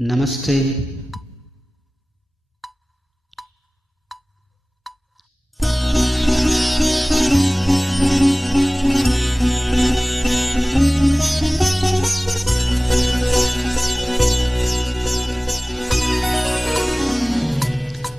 నమస్తే.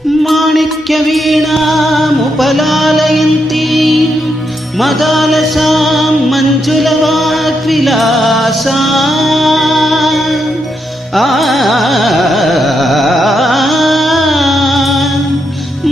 మాణిక్యవీణాముపలాలయంతి మదాలసాం మంజులవాగ్విలాసా.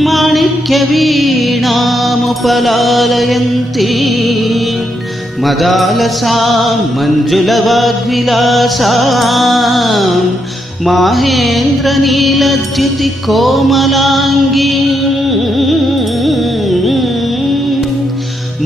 మాణిక్య వీణాముపలాలయంతి మదాలసాం మంజులవాగ్విలాసా మాహేంద్రనీలద్యుతి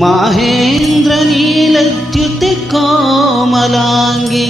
మాహేంద్ర నీలద్యుతి కోమలాంగీ.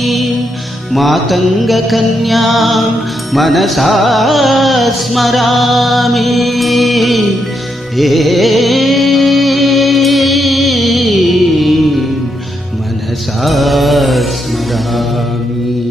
मातङ्गकन्यां मनसा स्मरामि। ए मनसा स्मरामि।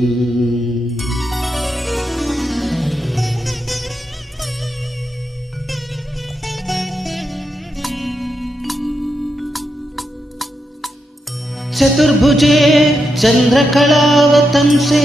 चतुर्भुजे चन्द्रकलावतंसे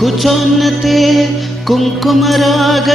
कुचोन्नते कुङ्कुमरागशोणे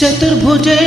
चतुर्भुजे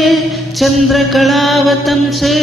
चन्द्रकलावतंसे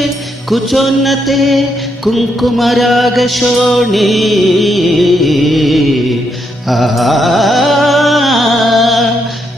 कुचोन्नते कुङ्कुमरागशोणे आ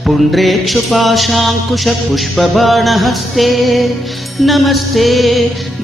पुण्ड्रेक्षुपाशाङ्कुशपुष्पबाणहस्ते नमस्ते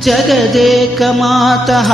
जगदेकमातः।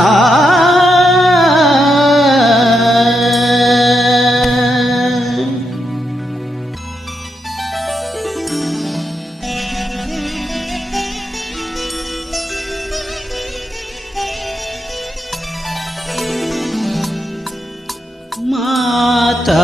माता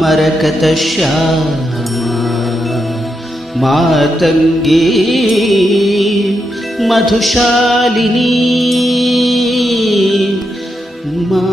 मरकतश्यामा मातङ्गी मधुशालिनी मा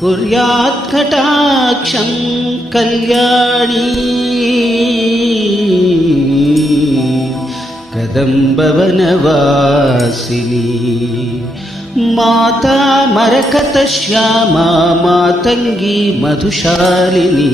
कुर्यात् कटाक्षं कल्याणी कदम्बवनवासिनी माता मरकतश्यामा मातङ्गी मधुशालिनी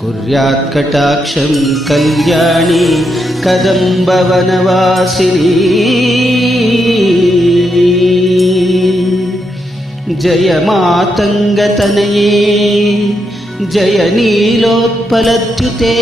कुर्यात् कटाक्षं कल्याणी कदम्बवनवासिनी जय मातङ्गतनये जय नीलोत्पलद्युते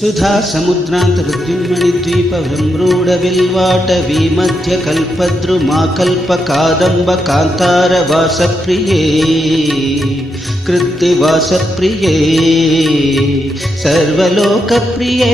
सुधा समुद्रान्तरुद्युन्मणिद्वीपभ्रम्रोडविल्वाटवीमध्यकल्पद्रुमाकल्पकादम्बकान्तारवासप्रिये कृत्तिवासप्रिये सर्वलोकप्रिये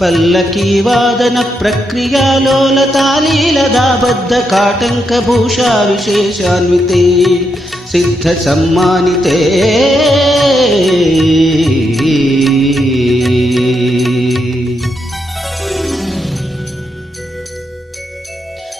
पल्लकीवादनप्रक्रियालोलतालीलदाबद्धकाटङ्कभूषा विशेषान्विते सिद्धसम्मानिते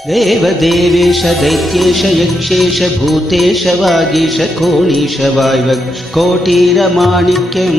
देवदेवेश दैत्येश यक्षेश भूतेश वागीश कोणीश वायव कोटीरमाणिक्यं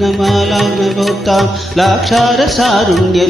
गमालामभोक्तां लाक्षारसारुण्य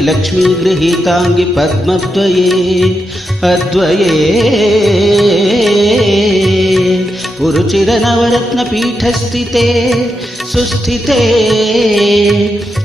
पद्मद्वये अद्वये पुरुचिरनवरत्नपीठस्थिते सुस्थिते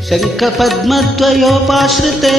शङ्खपद्मद्वयोपाश्रिते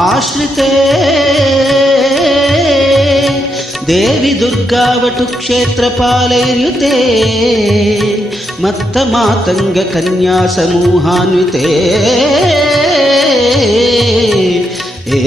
आश्रिते देवि दुर्गावटुक्षेत्रपालैर्युते मत्तमातङ्गकन्यासमूहान्विते ए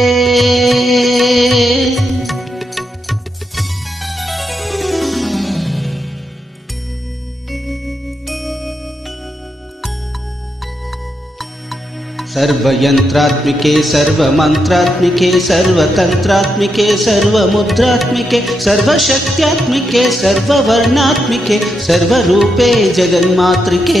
सर्वयन्त्रात्मिके सर्वमन्त्रात्मिके सर्वतन्त्रात्मिके सर्वमुद्रात्मिके सर्वशक्त्यात्मिके सर्ववर्णात्मिके सर्वरूपे जगन्मातृके।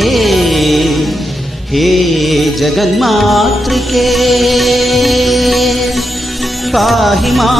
हे जगन्मातृके पाहि मा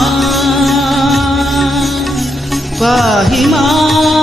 पाहि मा।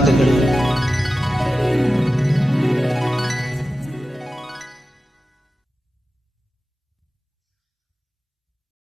ಧನ್ಯವಾದಗಳು